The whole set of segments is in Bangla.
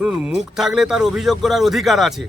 শুনুন, মুখ থাকলে তার অভিযোগ করার অধিকার আছে।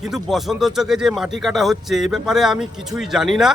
কিন্তু বসন্ত চকে যে মাটি কাটা হচ্ছে, এ ব্যাপারে আমি কিছুই জানি না।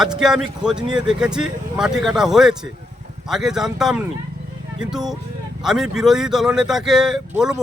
আজকে আমি খোঁজ নিয়ে দেখেছি, মাটি কাটা হয়েছে। আগে জানতাম নি কিন্তু আমি বিরোধী দলনেতাকে বলব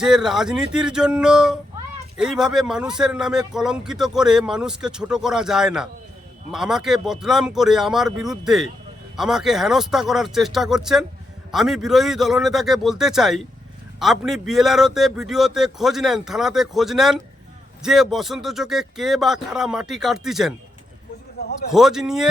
যে, রাজনীতির জন্য এইভাবে মানুষের নামে কলঙ্কিত করে মানুষকে ছোট করা যায় না। আমাকে বদনাম করে আমার বিরুদ্ধে আমাকে হেনস্থা করার চেষ্টা করছেন। আমি বিরোধী দলনেতাকে বলতে চাই আপনি বিএলআরওতে বিডিওতে খোঁজ নেন, থানাতে খোঁজ নেন, যে বসন্ত চোখে কে বা কারা মাটি কাটতিছেন। খোঁজ নিয়ে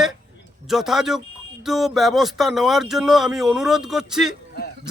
যথাযথ ব্যবস্থা নেওয়ার জন্য আমি অনুরোধ করছি,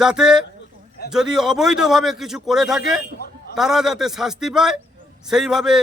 যাতে যদি অবৈধভাবে কিছু করে থাকে, তারা যাতে শাস্তি পায়, সেইভাবে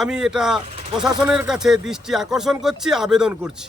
আমি এটা প্রশাসনের কাছে দৃষ্টি আকর্ষণ করছি, আবেদন করছি।